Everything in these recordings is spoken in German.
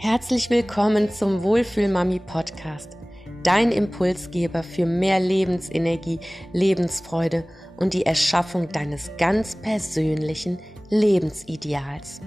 Herzlich willkommen zum Wohlfühlmami Podcast, dein Impulsgeber für mehr Lebensenergie, Lebensfreude und die Erschaffung deines ganz persönlichen Lebensideals.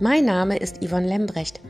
Mein Name ist Yvonne Lembrecht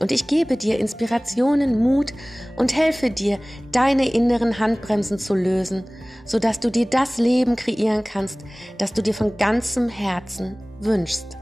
und ich gebe dir Inspirationen, Mut und helfe dir, deine inneren Handbremsen zu lösen, sodass du dir das Leben kreieren kannst, das du dir von ganzem Herzen wünschst.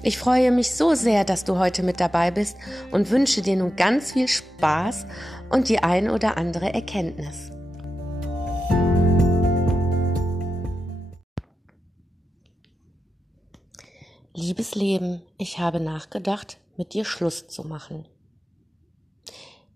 Ich freue mich so sehr, dass du heute mit dabei bist und wünsche dir nun ganz viel Spaß und die ein oder andere Erkenntnis. Liebes Leben, ich habe nachgedacht, mit dir Schluss zu machen.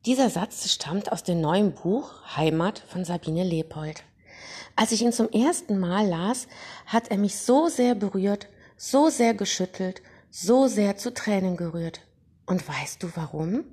Dieser Satz stammt aus dem neuen Buch Heimat von Sabine Leopold. Als ich ihn zum ersten Mal las, hat er mich so sehr berührt, so sehr geschüttelt so sehr zu Tränen gerührt. Und weißt du warum?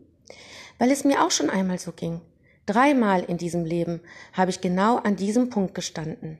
Weil es mir auch schon einmal so ging. Dreimal in diesem Leben habe ich genau an diesem Punkt gestanden.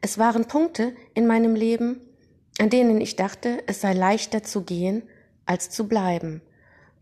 Es waren Punkte in meinem Leben, an denen ich dachte, es sei leichter zu gehen als zu bleiben.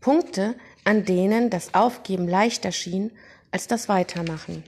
Punkte, an denen das Aufgeben leichter schien als das Weitermachen.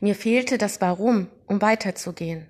Mir fehlte das Warum, um weiterzugehen.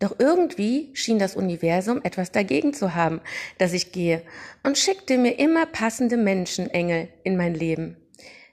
Doch irgendwie schien das Universum etwas dagegen zu haben, dass ich gehe und schickte mir immer passende Menschenengel in mein Leben.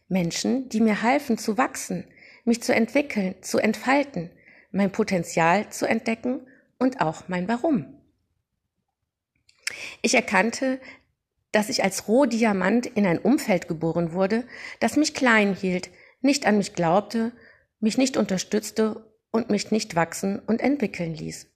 Menschen, die mir halfen zu wachsen, mich zu entwickeln, zu entfalten, mein Potenzial zu entdecken und auch mein Warum. Ich erkannte, dass ich als Rohdiamant in ein Umfeld geboren wurde, das mich klein hielt, nicht an mich glaubte, mich nicht unterstützte und mich nicht wachsen und entwickeln ließ.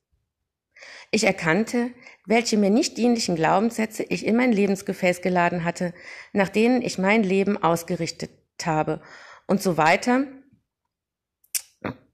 Ich erkannte, welche mir nicht dienlichen Glaubenssätze ich in mein Lebensgefäß geladen hatte, nach denen ich mein Leben ausgerichtet habe und so weiter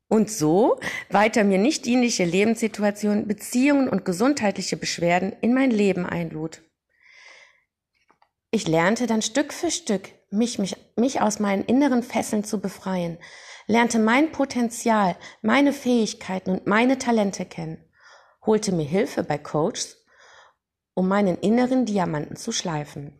und so weiter mir nicht dienliche Lebenssituationen, Beziehungen und gesundheitliche Beschwerden in mein Leben einlud. Ich lernte dann Stück für Stück, mich, mich, mich aus meinen inneren Fesseln zu befreien, lernte mein Potenzial, meine Fähigkeiten und meine Talente kennen, holte mir Hilfe bei Coaches, um meinen inneren Diamanten zu schleifen.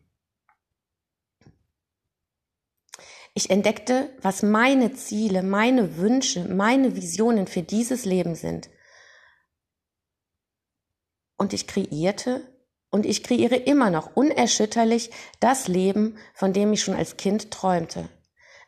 Ich entdeckte, was meine Ziele, meine Wünsche, meine Visionen für dieses Leben sind. Und ich kreierte und ich kreiere immer noch unerschütterlich das Leben, von dem ich schon als Kind träumte.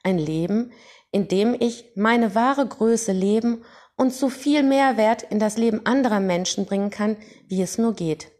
Ein Leben, indem ich meine wahre Größe leben und so viel Mehrwert in das Leben anderer Menschen bringen kann, wie es nur geht.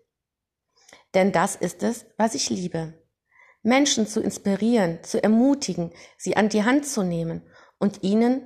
Denn das ist es, was ich liebe. Menschen zu inspirieren, zu ermutigen, sie an die Hand zu nehmen und ihnen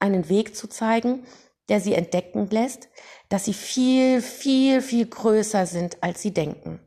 einen Weg zu zeigen, der sie entdecken lässt, dass sie viel, viel, viel größer sind, als sie denken.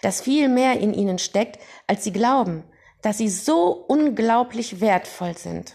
Dass viel mehr in ihnen steckt, als sie glauben. Dass sie so unglaublich wertvoll sind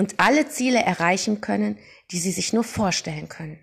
und alle Ziele erreichen können, die sie sich nur vorstellen können.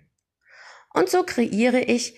Und so kreiere ich,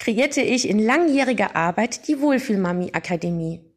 kreierte ich in langjähriger Arbeit die Wohlfühlmami Akademie.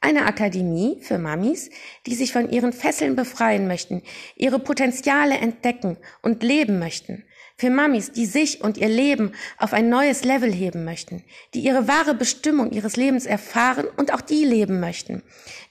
Eine Akademie für Mamis, die sich von ihren Fesseln befreien möchten, ihre Potenziale entdecken und leben möchten. Für Mamis, die sich und ihr Leben auf ein neues Level heben möchten, die ihre wahre Bestimmung ihres Lebens erfahren und auch die leben möchten,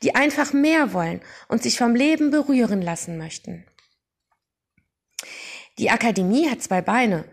die einfach mehr wollen und sich vom Leben berühren lassen möchten. Die Akademie hat zwei Beine,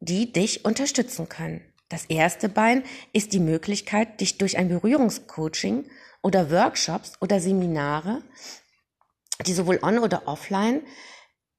die dich unterstützen können. Das erste Bein ist die Möglichkeit, dich durch ein Berührungscoaching oder Workshops oder Seminare, die sowohl on oder offline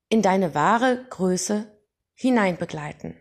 in deine wahre Größe hineinbegleiten.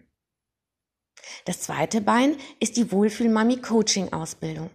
Das zweite Bein ist die Wohlfühl-Mami Coaching Ausbildung.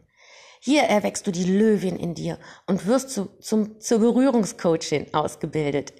Hier erwächst du die Löwin in dir und wirst zu, zum, zur Berührungscoachin ausgebildet.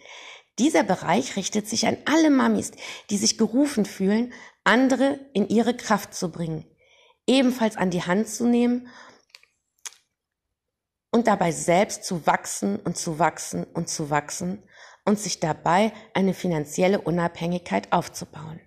Dieser Bereich richtet sich an alle Mamis, die sich gerufen fühlen, andere in ihre Kraft zu bringen, ebenfalls an die Hand zu nehmen und dabei selbst zu wachsen und zu wachsen und zu wachsen und sich dabei eine finanzielle Unabhängigkeit aufzubauen.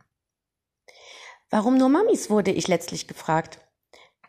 Warum nur Mamis, wurde ich letztlich gefragt.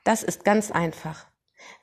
Das ist ganz einfach,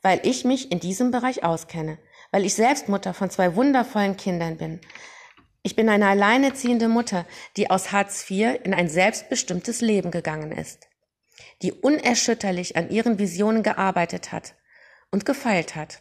weil ich mich in diesem Bereich auskenne, weil ich selbst Mutter von zwei wundervollen Kindern bin. Ich bin eine alleineziehende Mutter, die aus Hartz IV in ein selbstbestimmtes Leben gegangen ist. die unerschütterlich an ihren Visionen gearbeitet hat und gefeilt hat.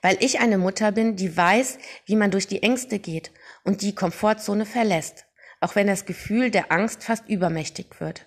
Weil ich eine Mutter bin, die weiß, wie man durch die Ängste geht und die Komfortzone verlässt, auch wenn das Gefühl der Angst fast übermächtig wird.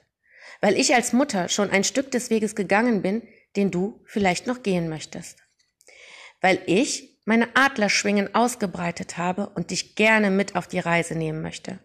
Weil ich als Mutter schon ein Stück des Weges gegangen bin, den du vielleicht noch gehen möchtest. Weil ich meine Adlerschwingen ausgebreitet habe und dich gerne mit auf die Reise nehmen möchte.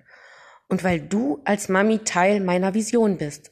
Und weil du als Mami Teil meiner Vision bist.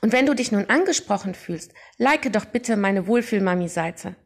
Und wenn du dich nun angesprochen fühlst, like doch bitte meine Wohlfühl-Mami-Seite.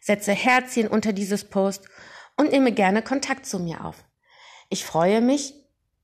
Setze Herzchen unter dieses Post und nehme gerne Kontakt zu mir auf. Ich freue mich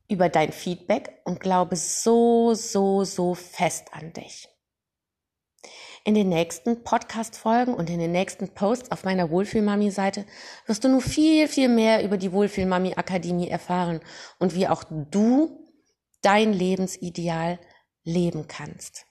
über dein Feedback und glaube so, so, so fest an dich. In den nächsten Podcast-Folgen und in den nächsten Posts auf meiner Wohlfühlmami-Seite wirst du nur viel, viel mehr über die Wohlfühlmami-Akademie erfahren und wie auch du dein Lebensideal leben kannst.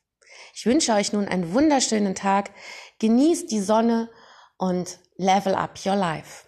Ich wünsche euch nun einen wunderschönen Tag. Genießt die Sonne und level up your life.